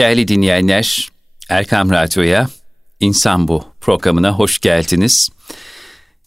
Değerli dinleyenler, Erkam Radyo'ya İnsan Bu programına hoş geldiniz.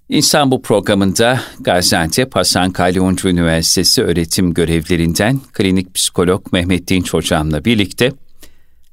İnsan Bu programında Gaziantep Hasan Kalyoncu Üniversitesi öğretim görevlerinden klinik psikolog Mehmet Dinç hocamla birlikte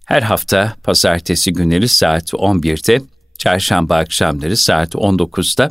her hafta pazartesi günleri saat 11'de, çarşamba akşamları saat 19'da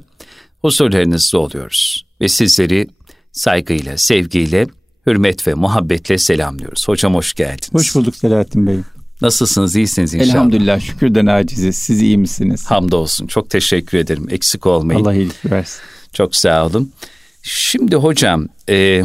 huzurlarınızda oluyoruz. Ve sizleri saygıyla, sevgiyle, hürmet ve muhabbetle selamlıyoruz. Hocam hoş geldiniz. Hoş bulduk Selahattin Bey. Nasılsınız? İyisiniz inşallah. Elhamdülillah şükürden aciziz. Siz iyi misiniz? Hamdolsun. Çok teşekkür ederim. Eksik olmayın. Allah iyilik versin. Çok sağ olun. Şimdi hocam e,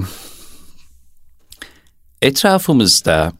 etrafımızda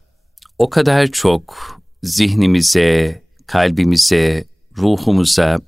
o kadar çok zihnimize, kalbimize, ruhumuza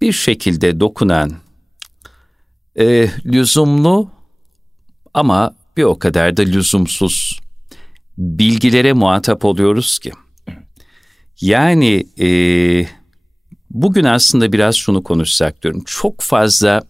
bir şekilde dokunan e, lüzumlu ama bir o kadar da lüzumsuz bilgilere muhatap oluyoruz ki. Yani e, bugün aslında biraz şunu konuşsak diyorum. Çok fazla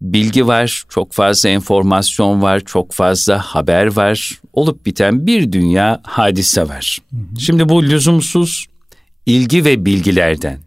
bilgi var, çok fazla enformasyon var, çok fazla haber var. Olup biten bir dünya hadise var. Hı hı. Şimdi bu lüzumsuz ilgi ve bilgilerden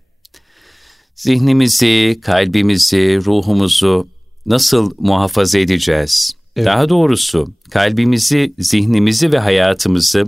zihnimizi, kalbimizi, ruhumuzu nasıl muhafaza edeceğiz? Evet. Daha doğrusu kalbimizi, zihnimizi ve hayatımızı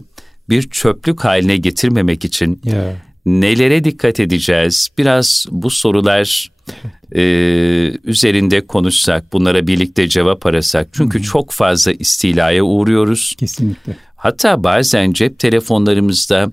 bir çöplük haline getirmemek için yeah. nelere dikkat edeceğiz? Biraz bu sorular e, üzerinde konuşsak, bunlara birlikte cevap arasak. Çünkü hmm. çok fazla istilaya uğruyoruz. Kesinlikle. Hatta bazen cep telefonlarımızda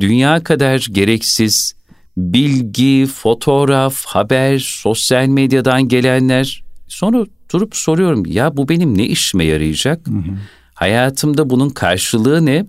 dünya kadar gereksiz bilgi, fotoğraf, haber, sosyal medyadan gelenler. Sonra durup soruyorum ya bu benim ne işime yarayacak? Hı hı. Hayatımda bunun karşılığı ne?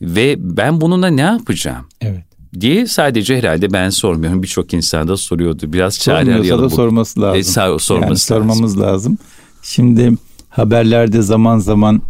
Ve ben bununla ne yapacağım? Evet. Diye sadece herhalde ben sormuyorum. Birçok insan da soruyordu. Biraz çare arayalım. da sorması lazım. E, sor, sorması yani sormamız lazım. lazım. Şimdi haberlerde zaman zaman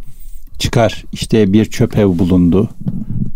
çıkar. İşte bir çöp ev bulundu.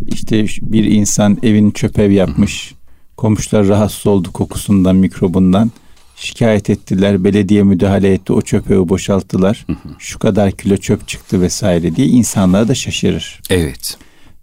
İşte bir insan evin çöp ev yapmış. Komşular rahatsız oldu kokusundan, mikrobundan şikayet ettiler. Belediye müdahale etti. O çöpü boşalttılar. Hı hı. Şu kadar kilo çöp çıktı vesaire diye insanlar da şaşırır. Evet.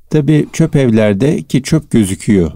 Tabii çöp evlerde ki çöp gözüküyor.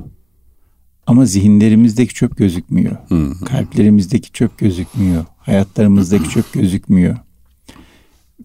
Ama zihinlerimizdeki çöp gözükmüyor. Hı hı. Kalplerimizdeki çöp gözükmüyor. Hayatlarımızdaki çöp gözükmüyor.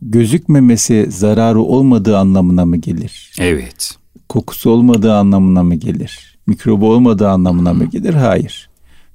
Gözükmemesi zararı olmadığı anlamına mı gelir? Evet. Kokusu olmadığı anlamına mı gelir? Mikrobu olmadığı anlamına mı gelir? Hayır.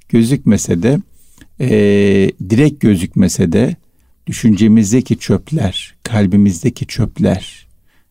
Gözükmese de e, direkt gözükmese de düşüncemizdeki çöpler, kalbimizdeki çöpler,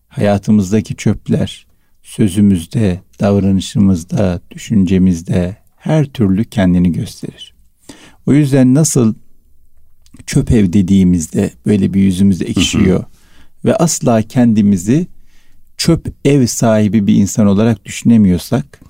hayatımızdaki çöpler, sözümüzde, davranışımızda, düşüncemizde her türlü kendini gösterir. O yüzden nasıl çöp ev dediğimizde böyle bir yüzümüzde ekşiyor ve asla kendimizi çöp ev sahibi bir insan olarak düşünemiyorsak,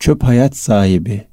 çöp hayat sahibi,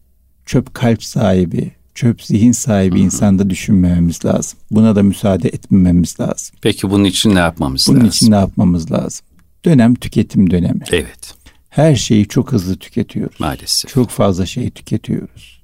çöp kalp sahibi, çöp zihin sahibi insanda düşünmememiz lazım. Buna da müsaade etmememiz lazım. Peki bunun için ne yapmamız bunun lazım? Bunun için ne yapmamız lazım? Dönem tüketim dönemi. Evet. Her şeyi çok hızlı tüketiyoruz. Maalesef. Çok fazla şey tüketiyoruz.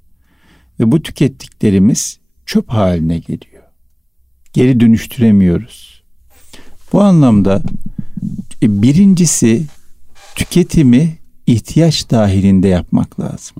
Ve bu tükettiklerimiz çöp haline geliyor. Geri dönüştüremiyoruz. Bu anlamda e, birincisi tüketimi ihtiyaç dahilinde yapmak lazım.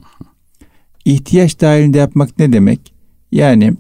İhtiyaç dahilinde yapmak ne demek? Yani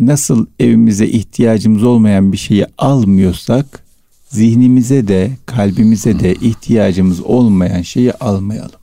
nasıl evimize ihtiyacımız olmayan bir şeyi almıyorsak zihnimize de kalbimize de ihtiyacımız olmayan şeyi almayalım.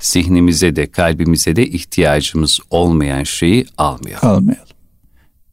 Zihnimize de kalbimize de ihtiyacımız olmayan şeyi almayalım. Almayalım.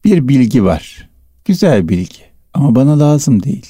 Bir bilgi var. Güzel bilgi ama bana lazım değil.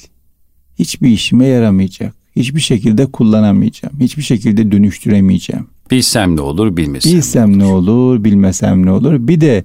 Hiçbir işime yaramayacak. Hiçbir şekilde kullanamayacağım. Hiçbir şekilde dönüştüremeyeceğim. Bilsem ne olur, bilmesem Bilsem ne olur. ne olur, bilmesem ne olur. Bir de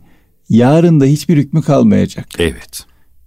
yarın da hiçbir hükmü kalmayacak. Evet.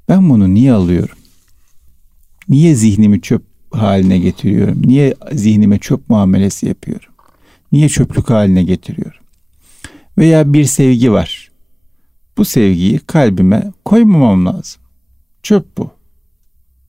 Ben bunu niye alıyorum? Niye zihnimi çöp haline getiriyorum? Niye zihnime çöp muamelesi yapıyorum? Niye çöplük haline getiriyorum? Veya bir sevgi var. Bu sevgiyi kalbime koymamam lazım. Çöp bu.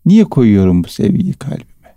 Niye koyuyorum bu sevgiyi kalbime?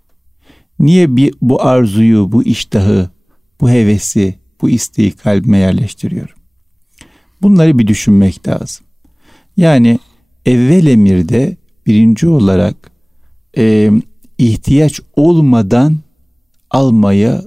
Niye bir, bu arzuyu, bu iştahı, bu hevesi, bu isteği kalbime yerleştiriyorum. Bunları bir düşünmek lazım. Yani evvel emirde birinci olarak e, ihtiyaç olmadan almaya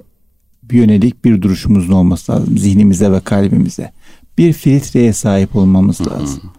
yönelik bir duruşumuzun olması lazım zihnimize ve kalbimize. Bir filtreye sahip olmamız lazım.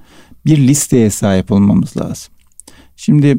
Bir listeye sahip olmamız lazım. Şimdi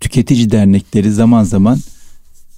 tüketici dernekleri zaman zaman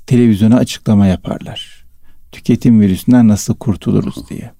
televizyona açıklama yaparlar. Tüketim virüsünden nasıl kurtuluruz diye.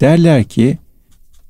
Derler ki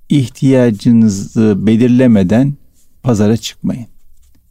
ihtiyacınızı belirlemeden pazara çıkmayın.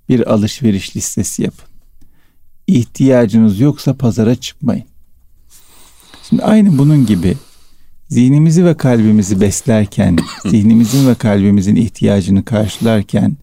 Bir alışveriş listesi yapın. İhtiyacınız yoksa pazara çıkmayın. Şimdi aynı bunun gibi zihnimizi ve kalbimizi beslerken, zihnimizin ve kalbimizin ihtiyacını karşılarken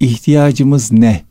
ihtiyacımız ne?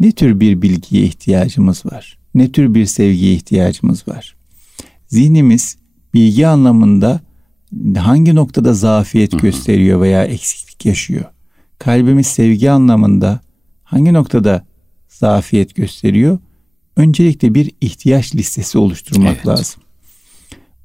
Ne tür bir bilgiye ihtiyacımız var? Ne tür bir sevgiye ihtiyacımız var? Zihnimiz bilgi anlamında hangi noktada zafiyet gösteriyor veya eksiklik yaşıyor? Kalbimiz sevgi anlamında hangi noktada zafiyet gösteriyor? Öncelikle bir ihtiyaç listesi oluşturmak evet. lazım.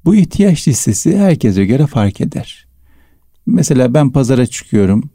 Bu ihtiyaç listesi herkese göre fark eder. Mesela ben pazara çıkıyorum.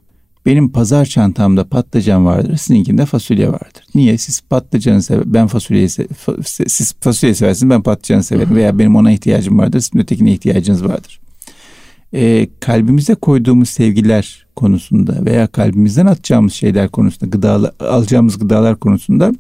Benim pazar çantamda patlıcan vardır, sizinkinde fasulye vardır. Niye? Siz patlıcanı sever, ben fasulyeyi se siz fasulye seversiniz, ben patlıcanı severim. Veya benim ona ihtiyacım vardır, sizin ötekine ihtiyacınız vardır. Ee, kalbimize koyduğumuz sevgiler konusunda veya kalbimizden atacağımız şeyler konusunda, gıdalı, alacağımız gıdalar konusunda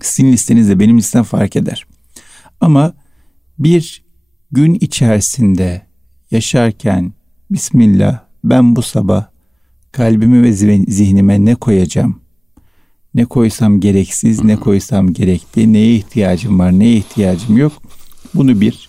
sizin listenizle benim listem fark eder. Ama bir gün içerisinde yaşarken Bismillah ben bu sabah kalbimi ve zihnime ne koyacağım? Ne koysam gereksiz, ne koysam gerekli, neye ihtiyacım var, neye ihtiyacım yok? Bunu bir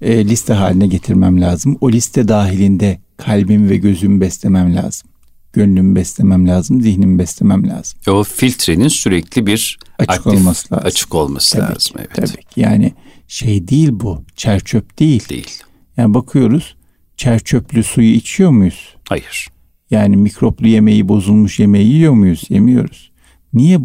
e, liste haline getirmem lazım. O liste dahilinde kalbimi ve gözümü beslemem lazım. Gönlümü beslemem lazım, zihnimi beslemem lazım. O filtrenin sürekli bir açık aktif, olması lazım. Açık olması tabii lazım, ki, evet. Tabii ki. Yani şey değil bu, çerçöp değil. Değil. Yani bakıyoruz, çerçöplü suyu içiyor muyuz? Hayır. Yani mikroplu yemeği, bozulmuş yemeği yiyor muyuz? Yemiyoruz. Niye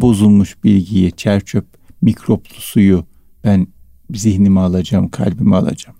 bozulmuş bilgiyi, çerçöp, mikroplu suyu ben zihnime alacağım, kalbime alacağım?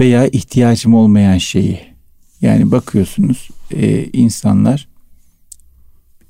Veya ihtiyacım olmayan şeyi. Yani bakıyorsunuz e, insanlar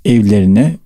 evlerine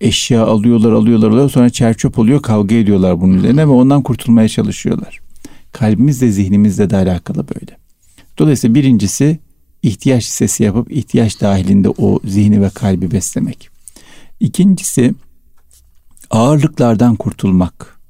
eşya alıyorlar, alıyorlar, alıyorlar. Sonra çerçöp oluyor, kavga ediyorlar bunun üzerine ve ondan kurtulmaya çalışıyorlar. Kalbimizle, zihnimizle de alakalı böyle. Dolayısıyla birincisi ihtiyaç listesi yapıp ihtiyaç dahilinde o zihni ve kalbi beslemek. İkincisi ağırlıklardan kurtulmak.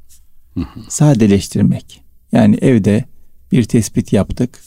Sadeleştirmek. Yani evde bir tespit yaptık.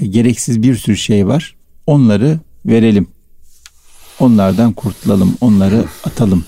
E, gereksiz bir sürü şey var. Onları verelim. Onlardan kurtulalım. Onları atalım.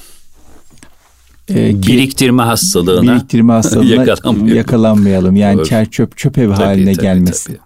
E, biriktirme hastalığına biriktirme hastalığına yakalanmayalım. yakalanmayalım. Yani Doğru. çer çöp çöp ev tabii, haline tabii, gelmesin. Tabii.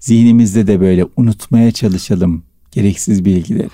Zihnimizde de böyle unutmaya çalışalım gereksiz bilgileri.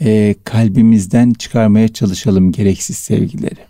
Ee, kalbimizden çıkarmaya çalışalım gereksiz sevgileri.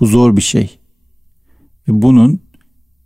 Bu zor bir şey. Ve bunun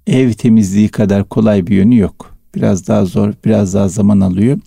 ev temizliği kadar kolay bir yönü yok. Biraz daha zor, biraz daha zaman alıyor.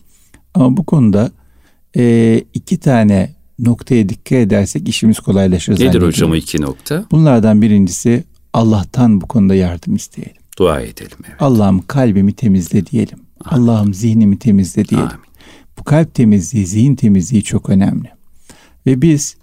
Ama bu konuda e, iki tane noktaya dikkat edersek işimiz kolaylaşır. Nedir hocam o iki nokta? Bunlardan birincisi Allah'tan bu konuda yardım isteyelim. Dua edelim. Evet. Allah'ım kalbimi temizle diyelim. Allah'ım zihnimi temizle diyelim. Amin. Bu kalp temizliği, zihin temizliği çok önemli. Ve biz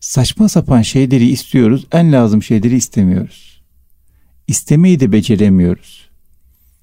saçma sapan şeyleri istiyoruz, en lazım şeyleri istemiyoruz. İstemeyi de beceremiyoruz.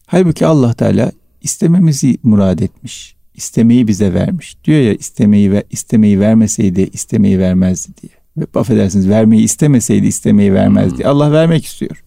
Halbuki Allah Teala istememizi murad etmiş. İstemeyi bize vermiş. Diyor ya istemeyi ve istemeyi vermeseydi istemeyi vermezdi diye. Ve affedersiniz vermeyi istemeseydi istemeyi vermezdi. Hmm. Allah vermek istiyor.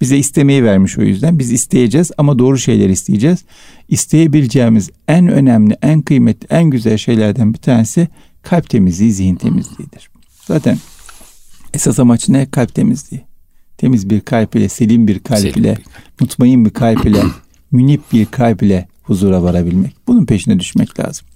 Bize istemeyi vermiş o yüzden. Biz isteyeceğiz ama doğru şeyler isteyeceğiz. İsteyebileceğimiz en önemli, en kıymetli, en güzel şeylerden bir tanesi kalp temizliği, zihin temizliğidir. Zaten esas amaç ne? Kalp temizliği. Temiz bir kalp ile, selim bir kalp ile, mutmain bir kalp ile, münip bir kalp ile huzura varabilmek. Bunun peşine düşmek lazım.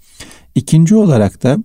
İkinci olarak da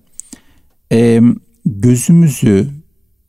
e, gözümüzü,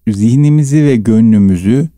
zihnimizi ve gönlümüzü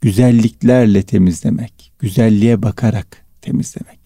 güzelliklerle temizlemek, güzelliğe bakarak temizlemek.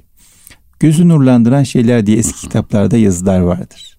Gözü nurlandıran şeyler diye eski kitaplarda yazılar vardır.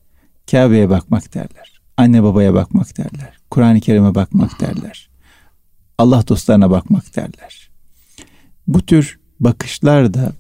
Kabe'ye bakmak derler. Anne babaya bakmak derler. Kur'an-ı Kerim'e bakmak derler. Allah dostlarına bakmak derler. Bu tür bakışlar da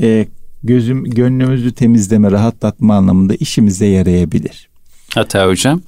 e, gözüm gönlümüzü temizleme, rahatlatma anlamında işimize yarayabilir. Hatta hocam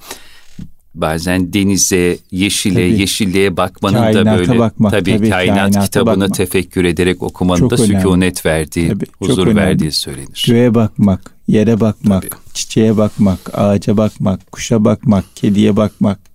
bazen denize, yeşile, Tabii. yeşilliğe bakmanın Kainata da böyle bakmak, tabii, tabii, kainat kainata kitabını bakmak. tefekkür ederek okumanın Çok da önemli. sükunet verdiği, Tabii, huzur önemli. verdiği söylenir. Göğe bakmak, yere bakmak, Tabii. çiçeğe bakmak, ağaca bakmak, kuşa bakmak, kediye bakmak.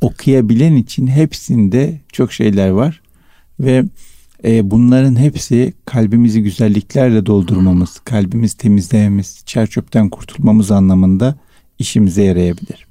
Okuyabilen için hepsinde çok şeyler var ve e, bunların hepsi kalbimizi güzelliklerle doldurmamız, kalbimizi temizlememiz, çer çöpten kurtulmamız anlamında işimize yarayabilir.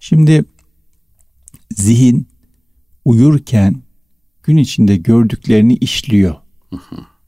Şimdi zihin uyurken gün içinde gördüklerini işliyor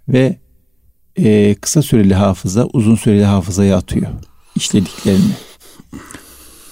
ve e, kısa süreli hafıza uzun süreli hafızaya atıyor işlediklerini.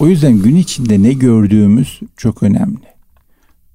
O yüzden gün içinde ne gördüğümüz çok önemli.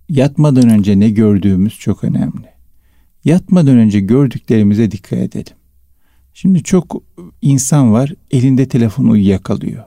Yatmadan önce ne gördüğümüz çok önemli. Yatmadan önce gördüklerimize dikkat edelim. Şimdi çok insan var elinde telefon uyuyakalıyor.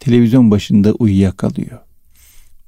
Televizyon başında uyuyakalıyor.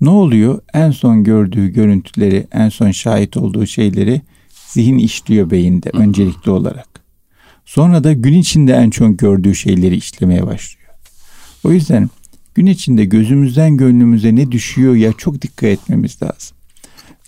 Ne oluyor? En son gördüğü görüntüleri, en son şahit olduğu şeyleri zihin işliyor beyinde öncelikli olarak. Sonra da gün içinde en çok gördüğü şeyleri işlemeye başlıyor. O yüzden gün içinde gözümüzden gönlümüze ne düşüyor ya çok dikkat etmemiz lazım.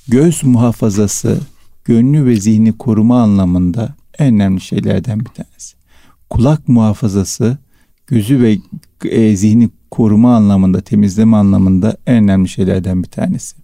Göz muhafazası, gönlü ve zihni koruma anlamında en önemli şeylerden bir tanesi. Kulak muhafazası, gözü ve e, zihni koruma anlamında, temizleme anlamında en önemli şeylerden bir tanesi.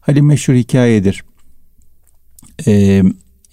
Hani meşhur hikayedir. Ee,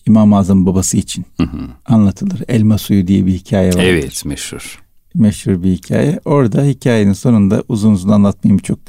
İmam-ı Azam babası için Hı hı. anlatılır. Elma suyu diye bir hikaye var. Evet meşhur. Meşhur bir hikaye. Orada hikayenin sonunda uzun uzun anlatmayayım çok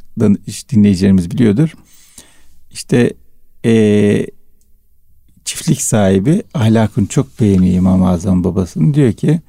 dinleyicilerimiz biliyordur. İşte ee, çiftlik sahibi ahlakını çok beğeniyor İmam-ı Azam babasının. Diyor ki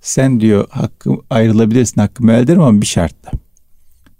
sen diyor hakkı ayrılabilirsin hakkımı elde ama bir şartla.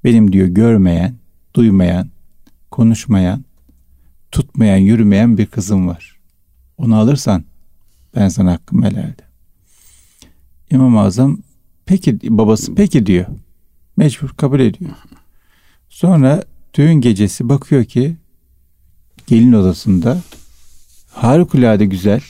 Benim diyor görmeyen, duymayan, konuşmayan, tutmayan, yürümeyen bir kızım var. Onu alırsan ben sana hakkımı helal ederim. İmam-ı Azam peki babası peki diyor. Mecbur kabul ediyor. Sonra düğün gecesi bakıyor ki gelin odasında harikulade güzel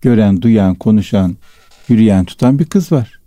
gören, duyan, konuşan, yürüyen, tutan bir kız var.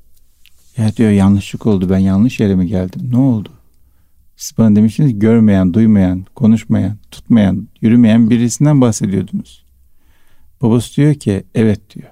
Ya diyor yanlışlık oldu ben yanlış yere mi geldim? Ne oldu? Siz bana demiştiniz görmeyen, duymayan, konuşmayan, tutmayan, yürümeyen birisinden bahsediyordunuz. Babası diyor ki evet diyor.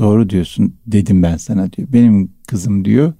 Doğru diyorsun dedim ben sana diyor. Benim kızım diyor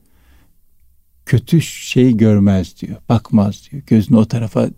kötü şey görmez diyor. Bakmaz diyor. Gözünü o tarafa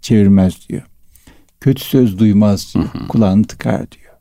çevirmez diyor. Kötü söz duymaz diyor. Kulağını tıkar diyor.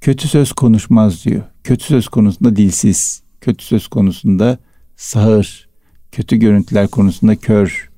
Kötü söz konuşmaz diyor. Kötü söz konusunda dilsiz. Kötü söz konusunda sağır. Kötü görüntüler konusunda kör.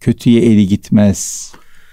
Kötüye eli gitmez.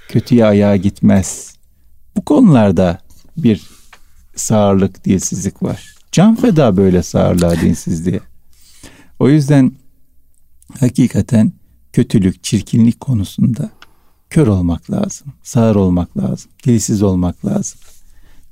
Kötüye ayağı gitmez. Bu konularda bir sağırlık, dilsizlik var. Can feda böyle sağırlığa, dinsizliğe. O yüzden hakikaten kötülük, çirkinlik konusunda kör olmak lazım. Sağır olmak lazım. Dilsiz olmak lazım.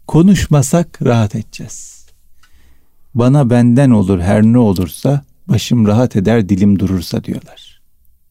Konuşmasak rahat edeceğiz. Bana benden olur her ne olursa başım rahat eder dilim durursa diyorlar.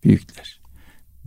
Büyükler.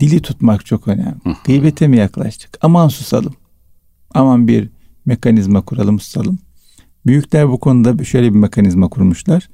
Dili tutmak çok önemli. Gıybete mi yaklaştık? Aman susalım. Aman bir mekanizma kuralım susalım. Büyükler bu konuda şöyle bir mekanizma kurmuşlar.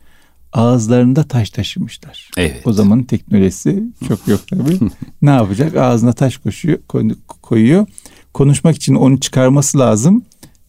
Ağızlarında taş taşımışlar. Evet. O zamanın teknolojisi çok yok tabii. ne yapacak? Ağzına taş koşuyor, koy- koyuyor. Konuşmak için onu çıkarması lazım.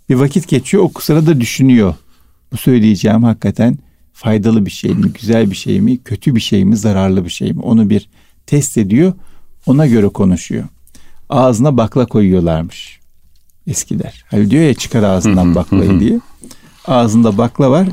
Bir vakit geçiyor. O sırada düşünüyor. Bu söyleyeceğim hakikaten faydalı bir şey mi, güzel bir şey mi, kötü bir şey mi, zararlı bir şey mi? Onu bir test ediyor. Ona göre konuşuyor. Ağzına bakla koyuyorlarmış eskiler. Hani diyor ya çıkar ağzından baklayı diye. Ağzında bakla var.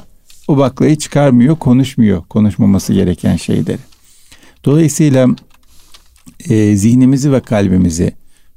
O baklayı çıkarmıyor, konuşmuyor. Konuşmaması gereken şeyleri. Dolayısıyla e, zihnimizi ve kalbimizi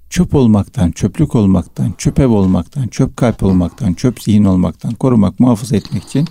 çöp olmaktan, çöplük olmaktan, çöp ev olmaktan, çöp kalp olmaktan, çöp zihin olmaktan korumak, muhafaza etmek için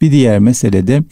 bir diğer mesele de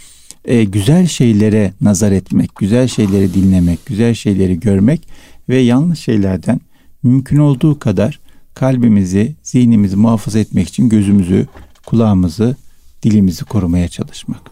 e, güzel şeylere nazar etmek, güzel şeyleri dinlemek, güzel şeyleri görmek ve yanlış şeylerden mümkün olduğu kadar kalbimizi, zihnimizi muhafaza etmek için gözümüzü, kulağımızı, dilimizi korumaya çalışmak.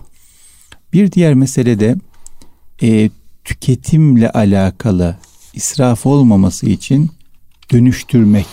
Bir diğer mesele de e, tüketimle alakalı israf olmaması için dönüştürmek.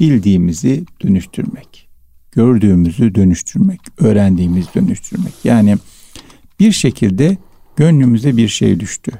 Bildiğimizi dönüştürmek. Gördüğümüzü dönüştürmek. Öğrendiğimizi dönüştürmek. Yani bir şekilde gönlümüze bir şey düştü.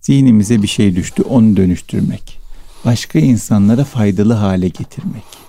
Zihnimize bir şey düştü, onu dönüştürmek. Başka insanlara faydalı hale getirmek.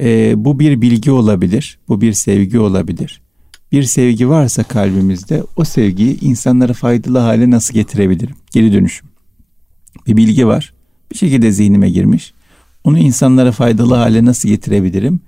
Ee, bu bir bilgi olabilir, bu bir sevgi olabilir. Bir sevgi varsa kalbimizde o sevgiyi insanlara faydalı hale nasıl getirebilirim? Geri dönüşüm. Bir bilgi var. Bir şekilde zihnime girmiş. Onu insanlara faydalı hale nasıl getirebilirim?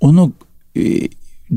Onu e,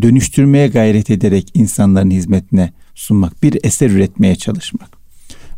dönüştürmeye gayret ederek insanların hizmetine sunmak, bir eser üretmeye çalışmak.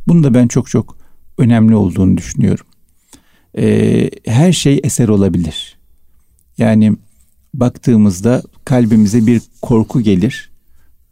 Bunu da ben çok çok önemli olduğunu düşünüyorum. Ee, her şey eser olabilir. Yani baktığımızda kalbimize bir korku gelir.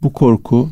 Bu korku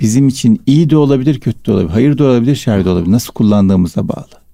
bizim için iyi de olabilir, kötü de olabilir. Hayır da olabilir, şer de olabilir. Nasıl kullandığımıza bağlı.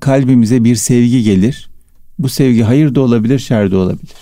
Kalbimize bir sevgi gelir. Bu sevgi hayır da olabilir, şer de olabilir.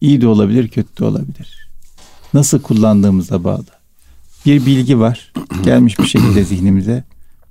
İyi de olabilir, kötü de olabilir. Nasıl kullandığımıza bağlı. Bir bilgi var. Gelmiş bir şekilde zihnimize.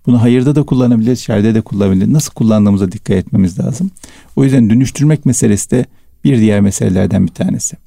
Bunu hayırda da kullanabiliriz, şerde de kullanabiliriz. Nasıl kullandığımıza dikkat etmemiz lazım. O yüzden dönüştürmek meselesi de bir diğer meselelerden bir tanesi.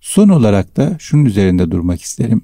Son olarak da şunun üzerinde durmak isterim.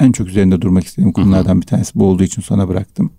En çok üzerinde durmak istediğim konulardan bir tanesi bu olduğu için sona bıraktım.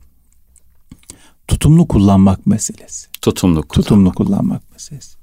Tutumlu kullanmak meselesi. Tutumlu kullanmak. Tutumlu kullanmak meselesi.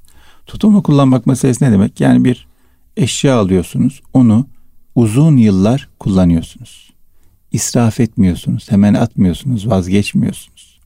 Tutumlu kullanmak meselesi ne demek? Yani bir eşya alıyorsunuz, onu uzun yıllar kullanıyorsunuz. İsraf etmiyorsunuz, hemen atmıyorsunuz, vazgeçmiyorsunuz.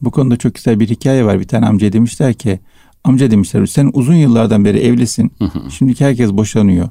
Bu konuda çok güzel bir hikaye var. Bir tane amca demişler ki, amca demişler sen uzun yıllardan beri evlisin. Şimdiki herkes boşanıyor.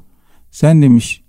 Sen demiş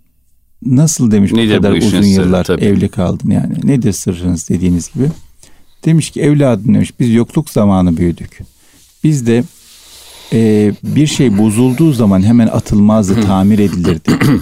nasıl demiş Nedir bu kadar bu uzun yıllar sırrı, evli kaldın yani. Nedir sırrınız dediğiniz gibi. Demiş ki evladım demiş biz yokluk zamanı büyüdük. Biz de e, bir şey bozulduğu zaman hemen atılmazdı, tamir edilirdi.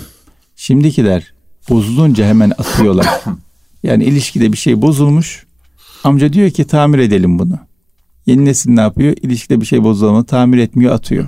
Şimdikiler bozulunca hemen atıyorlar. Yani ilişkide bir şey bozulmuş. Amca diyor ki tamir edelim bunu. Yeni nesil ne yapıyor? İlişkide bir şey bozulma tamir etmiyor atıyor.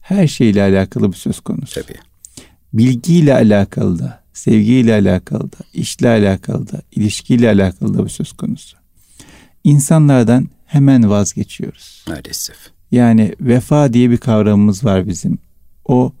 Her şeyle alakalı bir söz konusu. Tabii. Bilgiyle alakalı da, sevgiyle alakalı da, işle alakalı da, ilişkiyle alakalı da bir söz konusu. İnsanlardan hemen vazgeçiyoruz. Maalesef. Yani vefa diye bir kavramımız var bizim. O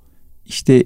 işte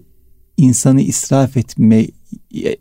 insanı israf etme,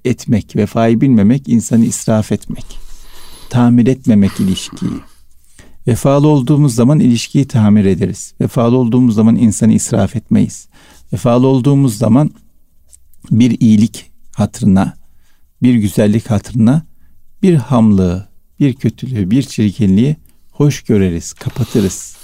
etmek, vefayı bilmemek, insanı israf etmek. Tamir etmemek ilişkiyi. Vefalı olduğumuz zaman ilişkiyi tamir ederiz. Vefalı olduğumuz zaman insanı israf etmeyiz. Vefalı olduğumuz zaman bir iyilik hatırına, bir güzellik hatırına bir hamlığı, bir kötülüğü, bir çirkinliği hoş göreriz, kapatırız.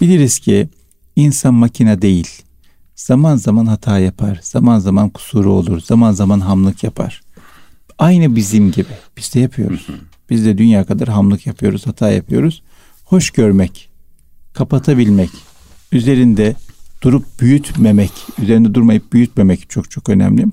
Biliriz ki insan makine değil. Zaman zaman hata yapar, zaman zaman kusuru olur, zaman zaman hamlık yapar. Aynı bizim gibi. Biz de yapıyoruz. Biz de dünya kadar hamlık yapıyoruz, hata yapıyoruz. Hoş görmek, kapatabilmek, üzerinde durup büyütmemek, üzerinde durmayıp büyütmemek çok çok önemli.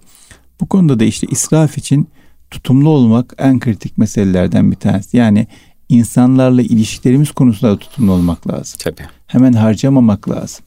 Bu konuda da işte israf için tutumlu olmak en kritik meselelerden bir tanesi. Yani insanlarla ilişkilerimiz konusunda da tutumlu olmak lazım. Tabii. Hemen harcamamak lazım.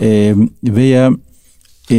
Ee, veya e,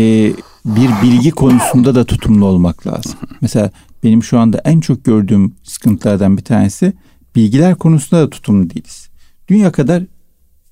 bir bilgi konusunda da tutumlu olmak lazım. Mesela benim şu anda en çok gördüğüm sıkıntılardan bir tanesi bilgiler konusunda da tutumlu değiliz. Dünya kadar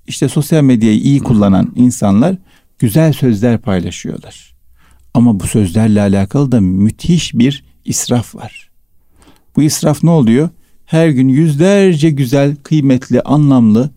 işte sosyal medyayı iyi kullanan insanlar güzel sözler paylaşıyorlar. Ama bu sözlerle alakalı da müthiş bir israf var. Bu israf ne oluyor? Her gün yüzlerce güzel, kıymetli, anlamlı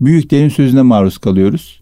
büyüklerin sözüne maruz kalıyoruz.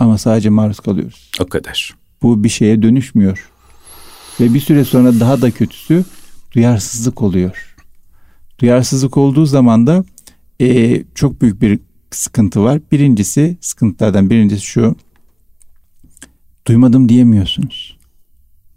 Ama sadece maruz kalıyoruz. O kadar. Bu bir şeye dönüşmüyor. Ve bir süre sonra daha da kötüsü duyarsızlık oluyor. Duyarsızlık olduğu zaman da e, çok büyük bir sıkıntı var. Birincisi sıkıntılardan birincisi şu. Duymadım diyemiyorsunuz.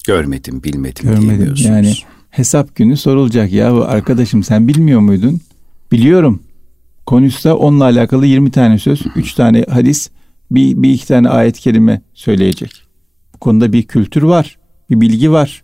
Görmedim, bilmedim Görmedim. diyemiyorsunuz. Yani hesap günü sorulacak. Ya arkadaşım sen bilmiyor muydun? Biliyorum. Konuşsa onunla alakalı 20 tane söz, 3 tane hadis, bir, bir iki tane ayet kelime söyleyecek. Bu konuda bir kültür var, bir bilgi var.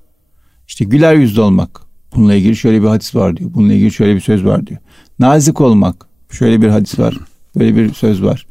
İşte güler yüzlü olmak. Bununla ilgili şöyle bir hadis var diyor. Bununla ilgili şöyle bir söz var diyor. Nazik olmak. Şöyle bir hadis var. Böyle bir söz var.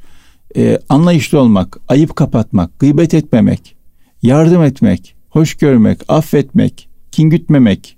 Ee, anlayışlı olmak, ayıp kapatmak, gıybet etmemek, yardım etmek, hoş görmek, affetmek, kin gütmemek,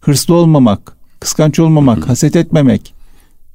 hırslı olmamak, kıskanç olmamak, haset etmemek.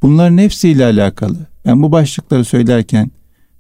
Bunların hepsiyle alakalı. Ben bu başlıkları söylerken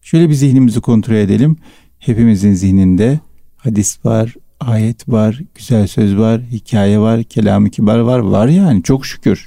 şöyle bir zihnimizi kontrol edelim. Hepimizin zihninde hadis var, ayet var, güzel söz var, hikaye var, kelam-ı kibar var. Var yani çok şükür.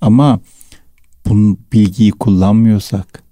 Ama bu bilgiyi kullanmıyorsak,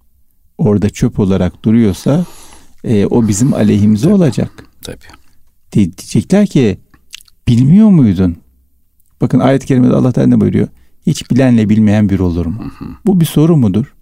orada çöp olarak duruyorsa e, o bizim aleyhimize Tabii. olacak. Tabii. diyecekler ki bilmiyor muydun? Bakın ayet-i kerimede Allah Teala ne buyuruyor? Hiç bilenle bilmeyen bir olur mu? Bu bir soru mudur?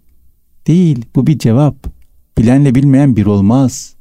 Değil. Bu bir cevap. Bilenle bilmeyen bir olmaz.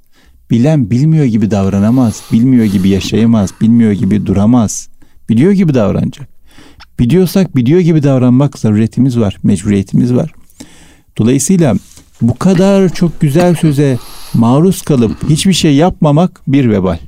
Bilen bilmiyor gibi davranamaz. Bilmiyor gibi yaşayamaz. Bilmiyor gibi duramaz. Biliyor gibi davranacak. Biliyorsak biliyor gibi davranmak zaruretimiz var. Mecburiyetimiz var. Dolayısıyla bu kadar çok güzel söze maruz kalıp hiçbir şey yapmamak bir vebal.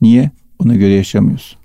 Niye? Ona göre yaşamıyorsun.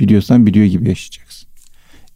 Biliyorsan biliyor gibi yaşayacaksın.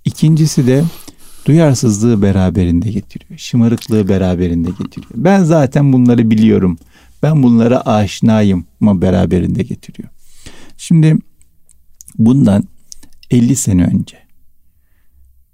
İkincisi de duyarsızlığı beraberinde getiriyor. Şımarıklığı beraberinde getiriyor. Ben zaten bunları biliyorum. Ben bunlara aşinayım ama beraberinde getiriyor. Şimdi bundan 50 sene önce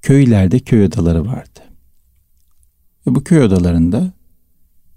köylerde köy odaları vardı. Ve bu köy odalarında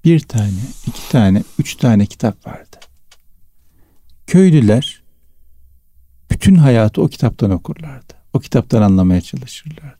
bir tane, iki tane, üç tane kitap vardı. Köylüler bütün hayatı o kitaptan okurlardı. O kitaptan anlamaya çalışırlardı.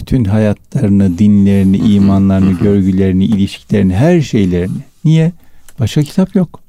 Bütün hayatlarını, dinlerini, imanlarını, görgülerini, ilişkilerini, her şeylerini. Niye? Başka kitap yok.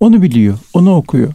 Onu biliyor, onu okuyor.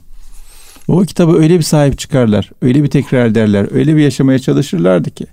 O kitabı öyle bir sahip çıkarlar, öyle bir tekrar ederler, öyle bir yaşamaya çalışırlardı ki.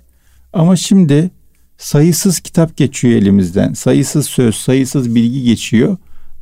Ama şimdi sayısız kitap geçiyor elimizden, sayısız söz, sayısız bilgi geçiyor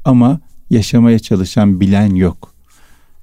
ama yaşamaya çalışan bilen yok.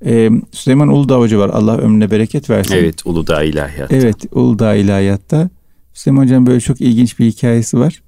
Ee, Süleyman Uludağ Hoca var. Allah ömrüne bereket versin. Evet Uludağ İlahiyat. Evet Uludağ İlahiyat'ta. Süleyman Hocam böyle çok ilginç bir hikayesi var.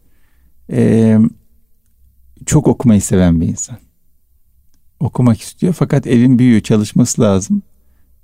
Ee, çok okumayı seven bir insan. Okumak istiyor fakat evin büyüyor çalışması lazım.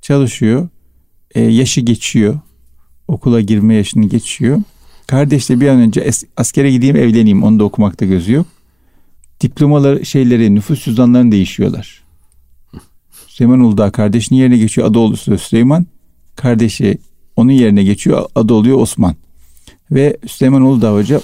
Çalışıyor. Ee, yaşı geçiyor. Okula girme yaşını geçiyor. Kardeş de bir an önce askere gideyim evleneyim. Onu da okumakta gözü yok. Diplomaları şeyleri nüfus cüzdanlarını değişiyorlar. Süleyman Uludağ kardeşinin yerine geçiyor. Adı oluyor Süleyman. Kardeşi onun yerine geçiyor. Adı oluyor Osman. Ve Süleyman Uludağ Hoca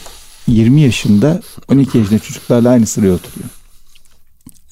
20 yaşında 12 yaşında çocuklarla aynı sıraya oturuyor.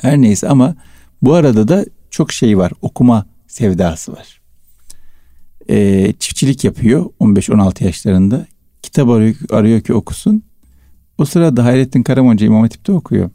Her neyse ama bu arada da çok şey var. Okuma sevdası var. Ee, çiftçilik yapıyor 15-16 yaşlarında. Kitap arıyor, arıyor ki okusun. O sırada Hayrettin Karaman Hoca İmam Hatip'te okuyor.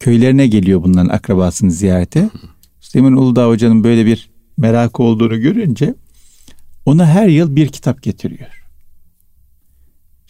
Köylerine geliyor bunların akrabasını ziyarete. Süleyman Uludağ Hoca'nın böyle bir merakı olduğunu görünce ona her yıl bir kitap getiriyor.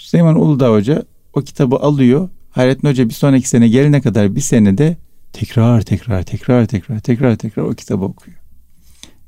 Süleyman Uludağ Hoca o kitabı alıyor. Hayrettin Hoca bir sonraki sene gelene kadar bir senede tekrar tekrar tekrar tekrar tekrar tekrar o kitabı okuyor.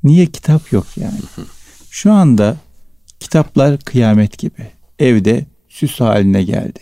Niye kitap yok yani? Şu anda kitaplar kıyamet gibi. Evde süs haline geldi.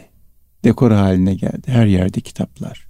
Dekor haline geldi. Her yerde kitaplar.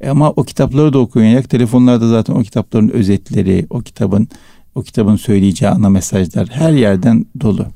E ama o kitapları da okuyarak telefonlarda zaten o kitapların özetleri, o kitabın o kitabın söyleyeceği ana mesajlar her yerden dolu.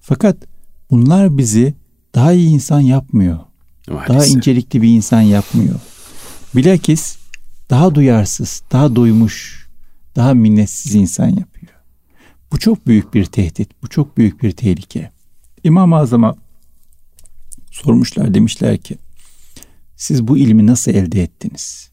Fakat bunlar bizi daha iyi insan yapmıyor. Maalesef. Daha incelikli bir insan yapmıyor. Bilakis daha duyarsız, daha duymuş, daha minnetsiz insan yapıyor. Bu çok büyük bir tehdit, bu çok büyük bir tehlike. İmam-ı Azam'a sormuşlar demişler ki siz bu ilmi nasıl elde ettiniz?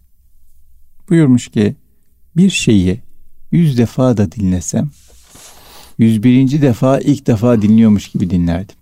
Buyurmuş ki bir şeyi yüz defa da dinlesem yüz birinci defa ilk defa dinliyormuş gibi dinlerdim.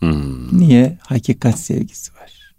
Hmm. Niye? Hakikat sevgisi var.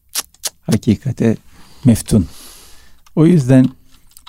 Hakikate meftun. O yüzden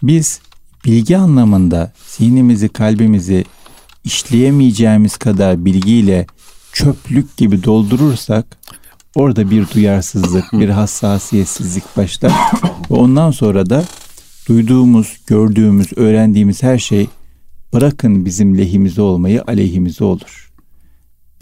biz bilgi anlamında zihnimizi, kalbimizi işleyemeyeceğimiz kadar bilgiyle çöplük gibi doldurursak orada bir duyarsızlık, bir hassasiyetsizlik başlar ve ondan sonra da duyduğumuz, gördüğümüz, öğrendiğimiz her şey bırakın bizim lehimize olmayı aleyhimize olur.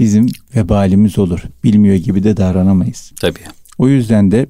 Bizim vebalimiz olur. Bilmiyor gibi de davranamayız. Tabii. O yüzden de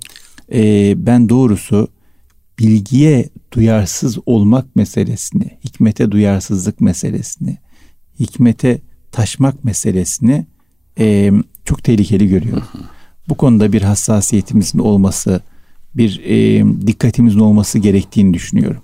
e, ben doğrusu bilgiye duyarsız olmak meselesini, hikmete duyarsızlık meselesini, hikmete taşmak meselesini e, çok tehlikeli görüyorum. Bu konuda bir hassasiyetimizin olması, bir e, dikkatimizin olması gerektiğini düşünüyorum.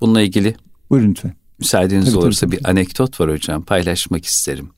Bununla ilgili Buyurun lütfen. Müsaadeniz tabii, olursa tabii, tabii. bir anekdot var hocam paylaşmak isterim.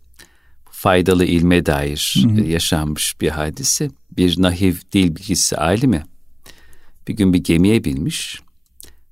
Faydalı ilme dair hı hı. yaşanmış bir hadise. Bir nahiv dil bilgisi alimi bir gün bir gemiye binmiş.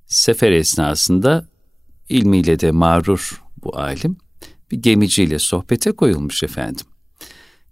Sefer esnasında ilmiyle de mağrur bu alim bir gemiciyle sohbete koyulmuş efendim.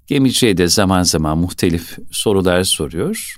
Gemiciye de zaman zaman muhtelif sorular soruyor.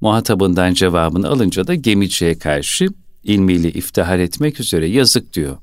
Muhatabından cevabını alınca da gemiciye karşı ilmiyle iftihar etmek üzere yazık diyor.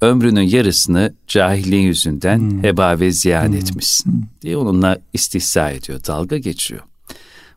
Ömrünün yarısını cahilliğin yüzünden hmm. heba ve ziyan hmm. etmişsin hmm. diye onunla istihza ediyor, dalga geçiyor.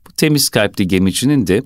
Bu temiz kalpli gemicinin de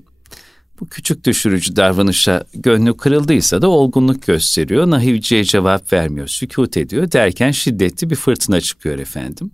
bu küçük düşürücü davranışa gönlü kırıldıysa da olgunluk gösteriyor. Nahivciye cevap vermiyor, sükut ediyor derken şiddetli bir fırtına çıkıyor efendim.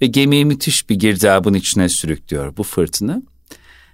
Ve gemiyi müthiş bir girdabın içine sürüklüyor bu fırtına.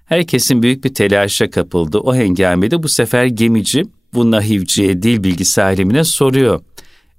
Herkesin büyük bir telaşa kapıldı. O hengamede bu sefer gemici bu nahivciye dil bilgisi soruyor.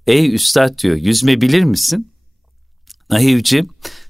Ey üstad diyor yüzme bilir misin? Nahivci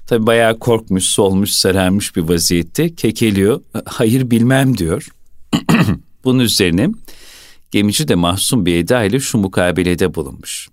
tabi bayağı korkmuş, solmuş, sararmış bir vaziyette kekeliyor. Hayır bilmem diyor. Bunun üzerine gemici de mahzun bir eda ile şu mukabelede bulunmuş.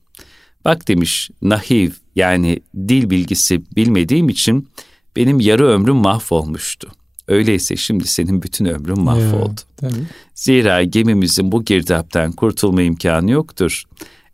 Bak demiş nahiv yani dil bilgisi bilmediğim için benim yarı ömrüm mahvolmuştu. Öyleyse şimdi senin bütün ömrün mahvoldu. Ya, Zira gemimizin bu girdaptan kurtulma imkanı yoktur.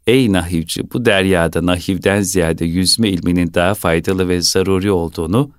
Ey nahivci bu deryada nahivden ziyade yüzme ilminin daha faydalı ve zaruri olduğunu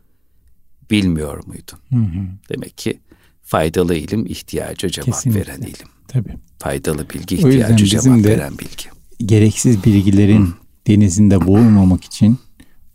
bilmiyor muydun? Hı hı. Demek ki faydalı ilim ihtiyaca cevap Kesinlikle. veren ilim. Tabii. Faydalı bilgi ihtiyacı cevap veren bilgi. Gereksiz bilgilerin hı. denizinde boğulmamak için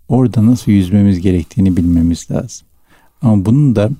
orada nasıl yüzmemiz gerektiğini bilmemiz lazım. Ama bunun da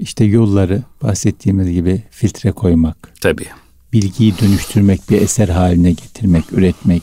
işte yolları bahsettiğimiz gibi filtre koymak. Tabii. Bilgiyi dönüştürmek, bir eser haline getirmek, üretmek.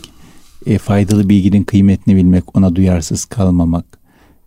E, faydalı bilginin kıymetini bilmek, ona duyarsız kalmamak.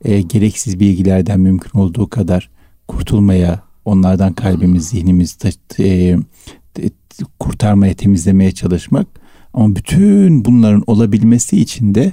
E, gereksiz bilgilerden mümkün olduğu kadar kurtulmaya, onlardan kalbimiz, zihnimiz e, kurtarmaya, temizlemeye çalışmak. Ama bütün bunların olabilmesi için de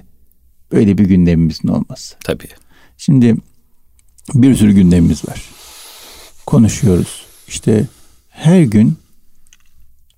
böyle bir gündemimizin olması. Tabii. Şimdi bir sürü gündemimiz var konuşuyoruz. İşte her gün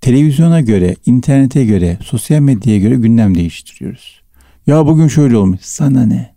televizyona göre, internete göre, sosyal medyaya göre gündem değiştiriyoruz. Ya bugün şöyle olmuş. Sana ne?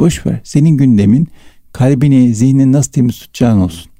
Boş ver. Senin gündemin kalbini, zihnini nasıl temiz tutacağın olsun.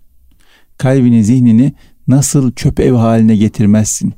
Kalbini, zihnini nasıl çöp ev haline getirmezsin.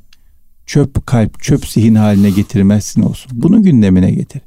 Çöp kalp, çöp zihin haline getirmezsin olsun. Bunu gündemine getir.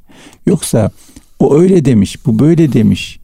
Yoksa o öyle demiş, bu böyle demiş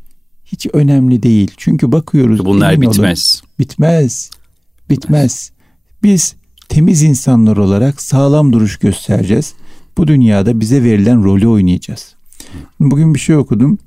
hiç önemli değil. Çünkü bakıyoruz. Bunlar bitmez. Olun, bitmez. Bitmez. Biz temiz insanlar olarak sağlam duruş göstereceğiz. Bu dünyada bize verilen rolü oynayacağız. Bugün bir şey okudum.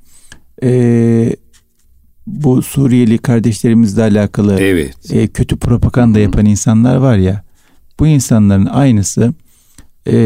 Ee, bu Suriyeli kardeşlerimizle alakalı evet. e, kötü propaganda yapan insanlar var ya. Bu insanların aynısı e,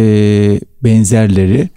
benzerleri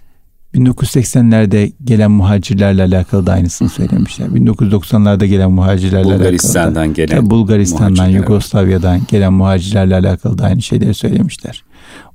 1980'lerde gelen muhacirlerle alakalı da aynısını söylemişler. 1990'larda gelen muhacirlerle Bulgaristan'dan alakalı da, gelen Bulgaristan'dan, Yugoslavya'dan gelen muhacirlerle alakalı da aynı şeyleri söylemişler.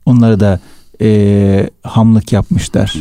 Onları da e, hamlık yapmışlar.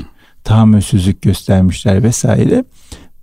Tahammülsüzlük göstermişler vesaire.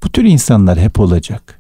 Bu tür insanlar hep olacak.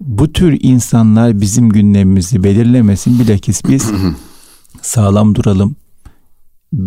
Bu tür insanlar bizim gündemimizi belirlemesin. Bilakis biz sağlam duralım,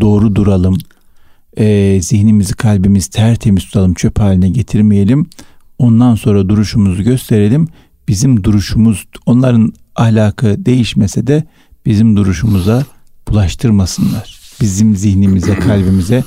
doğru duralım, e, zihnimizi kalbimizi tertemiz tutalım çöp haline getirmeyelim. Ondan sonra duruşumuzu gösterelim. Bizim duruşumuz onların ahlakı değişmese de bizim duruşumuza bulaştırmasınlar. Bizim zihnimize kalbimize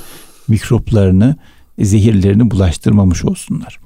mikroplarını zehirlerini bulaştırmamış olsunlar.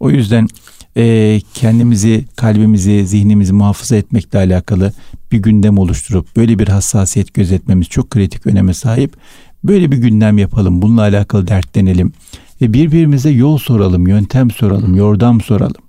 O yüzden e, kendimizi, kalbimizi, zihnimizi muhafaza etmekle alakalı bir gündem oluşturup böyle bir hassasiyet gözetmemiz çok kritik öneme sahip. Böyle bir gündem yapalım. Bununla alakalı dertlenelim. Ve birbirimize yol soralım, yöntem soralım, yordam soralım.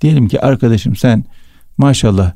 Diyelim ki arkadaşım sen maşallah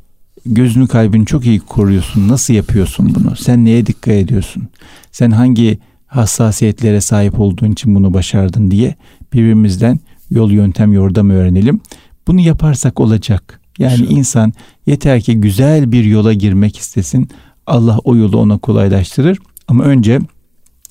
gözünü kalbini çok iyi koruyorsun. Nasıl yapıyorsun bunu? Sen neye dikkat ediyorsun? Sen hangi hassasiyetlere sahip olduğun için bunu başardın diye birbirimizden yol yöntem yordam öğrenelim. Bunu yaparsak olacak. Yani Şu. insan yeter ki güzel bir yola girmek istesin. Allah o yolu ona kolaylaştırır. Ama önce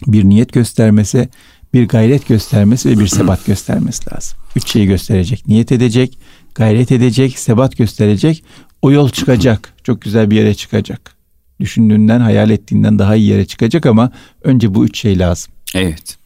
bir niyet göstermesi, bir gayret göstermesi ve bir sebat göstermesi lazım. Üç şeyi gösterecek. Niyet edecek, gayret edecek, sebat gösterecek. O yol çıkacak. Çok güzel bir yere çıkacak. Düşündüğünden, hayal ettiğinden daha iyi yere çıkacak ama önce bu üç şey lazım. Evet.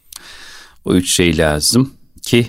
Bu üç şey lazım ki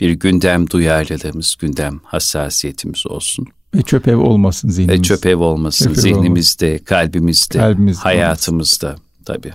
bir gündem duyarlılığımız, gündem hassasiyetimiz olsun. Ve çöp ev olmasın zihnimiz. Ve çöp ev olmasın çöp zihnimizde, olmasın. kalbimizde, kalbimizde, hayatımızda olmasın. tabii.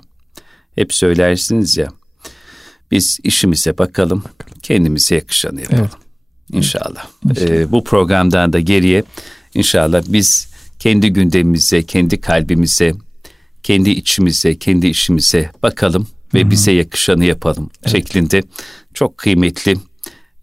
Hep söylersiniz ya. Biz işimize bakalım, kendimize yakışanı yapalım. Evet. İnşallah. İnşallah. Ee, bu programdan da geriye inşallah biz kendi gündemimize, kendi kalbimize, kendi içimize, kendi işimize bakalım ve Hı-hı. bize yakışanı yapalım evet. şeklinde çok kıymetli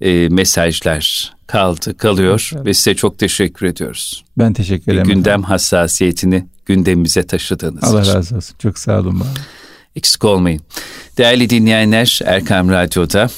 e, mesajlar kaldı, kalıyor evet. ve size çok teşekkür ediyoruz. Ben teşekkür ederim. Gündem hassasiyetini gündemimize taşıdığınız Allah için. Allah razı olsun. Çok sağ olun. Bana. Eksik olmayın. Değerli dinleyenler Erkam Radyo'da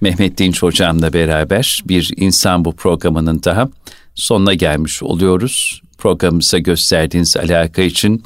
Mehmet Dinç Hocam'la beraber bir insan bu programının daha sonuna gelmiş oluyoruz. Programımıza gösterdiğiniz alaka için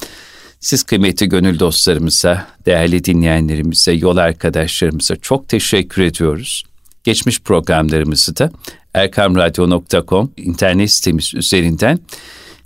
siz kıymetli gönül dostlarımıza, değerli dinleyenlerimize, yol arkadaşlarımıza çok teşekkür ediyoruz. Geçmiş programlarımızı da erkamradyo.com internet sitemiz üzerinden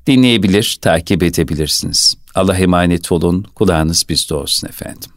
dinleyebilir, takip edebilirsiniz. Allah emanet olun, kulağınız bizde olsun efendim.